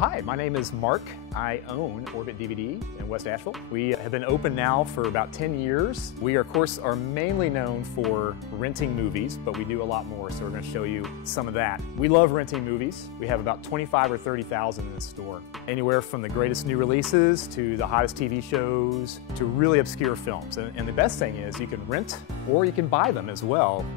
Hi, my name is Mark. I own Orbit DVD in West Asheville. We have been open now for about 10 years. We, of course, are mainly known for renting movies, but we do a lot more, so we're going to show you some of that. We love renting movies. We have about 25 or 30,000 in the store. Anywhere from the greatest new releases to the hottest TV shows to really obscure films. And, and the best thing is you can rent or you can buy them as well.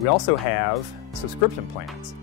We also have subscription plans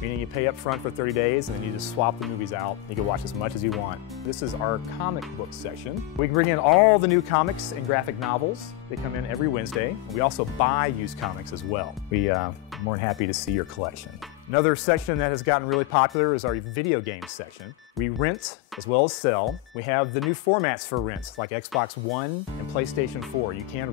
meaning you pay up front for 30 days and then you just swap the movies out. You can watch as much as you want. This is our comic book section. We can bring in all the new comics and graphic novels. They come in every Wednesday. We also buy used comics as well. We uh, are more than happy to see your collection. Another section that has gotten really popular is our video games section. We rent as well as sell. We have the new formats for rents like Xbox One and PlayStation 4. You can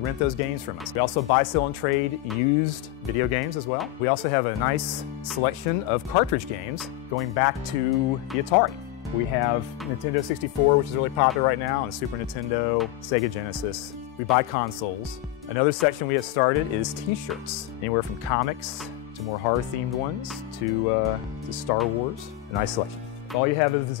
rent those games from us. We also buy, sell, and trade used video games as well. We also have a nice selection of cartridge games going back to the Atari. We have Nintendo 64, which is really popular right now, and Super Nintendo, Sega Genesis. We buy consoles. Another section we have started is t-shirts, anywhere from comics to more horror-themed ones, to, uh, to Star Wars. A nice selection. All you have is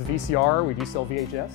a VCR, we do sell VHS.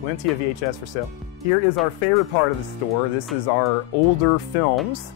Plenty of VHS for sale. Here is our favorite part of the store. This is our older films.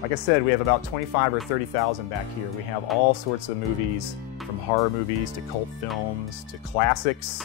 Like I said, we have about 25 or 30,000 back here. We have all sorts of movies, from horror movies to cult films to classics,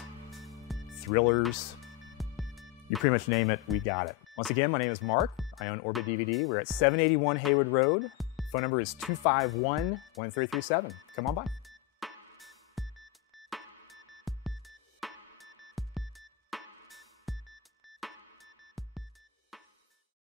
thrillers. You pretty much name it, we got it. Once again, my name is Mark. I own Orbit DVD. We're at 781 Haywood Road. Phone number is 251 1337. Come on by.